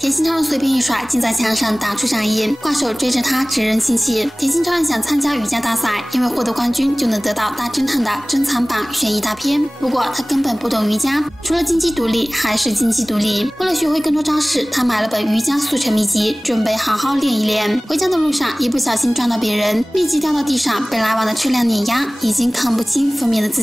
田心超人随便一甩，竟在墙上打出掌印。怪兽追着他直扔氢气。田心超想参加瑜伽大赛，因为获得冠军就能得到大侦探的珍藏版悬疑大片。不过他根本不懂瑜伽，除了经济独立还是经济独立。为了学会更多招式，他买了本瑜伽速成秘籍，准备好好练一练。回家的路上，一不小心撞到别人，秘籍掉到地上，被来往的车辆碾压，已经看不清封面的自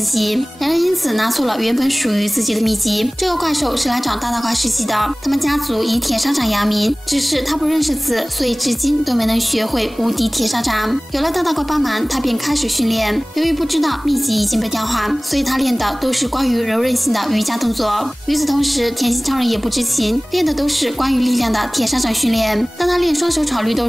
己。两人因此拿错了原本属于自己的秘籍。这个怪兽是来找大大怪实习的，他们家族以铁砂掌扬名，只是他不认识字，所以至今都没能学会无敌铁砂掌。有了大大怪帮忙，他便开始训练。由于不知道秘籍已经被调换，所以他练的都是关于柔韧性的瑜伽动作。与此同时，甜心超人也不知情，练的都是关于力量的铁砂掌训练。当他练双手炒绿豆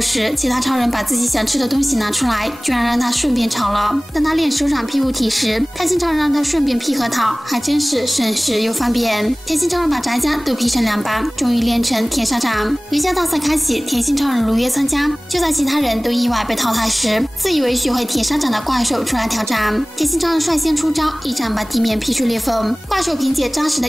时，其他超人把自己想吃的东西拿出来，居然让他顺便炒了。当他练手掌劈物体时，开心超人让他顺便劈核桃，还真是省事又方便。甜心超人把宅家都劈成两半，终于练成铁砂掌。瑜伽大赛开启，甜心超人如约参加。就在其他人都意外被淘汰时，自以为学会铁砂掌的怪兽出来挑战。甜心超人率先出招，一掌把地面劈出裂缝。怪兽凭借扎实的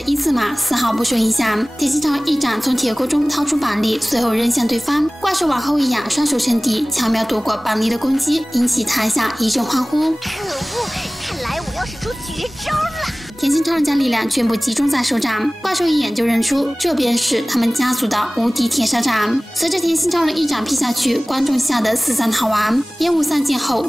一字马，丝毫不受影响。甜心超人一掌从铁锅中掏出板栗，随后扔向对方。怪兽往后一仰，双手撑地，巧妙躲过板栗的攻击，引起台下一阵欢呼。可恶！看来我要使出绝招了。甜心超人将力量全部集中在手掌，怪兽一眼就认出，这便是他们家族的无敌铁砂掌。随着甜心超人一掌劈下去，观众吓得四散逃亡。烟雾散尽后，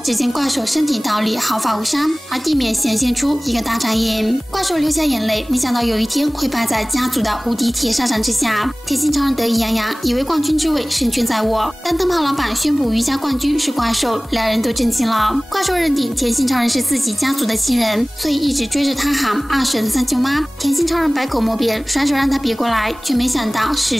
只见怪兽身体倒立，毫发无伤，而地面显现出一个大掌印。怪兽流下眼泪，没想到有一天会败在家族的无敌铁砂掌之下。甜心超人得意洋洋，以为冠军之位胜券在握。当灯泡老板宣布瑜伽冠军是怪兽，两人都震惊了。怪兽认定甜心超人是自己家族的亲人，所以一直追着他喊。二婶三舅妈，甜心超人百口莫辩，甩手让他别过来，却没想到使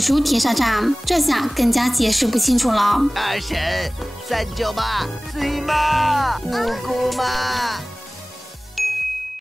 出铁砂掌，这下更加解释不清楚了。二婶三舅妈，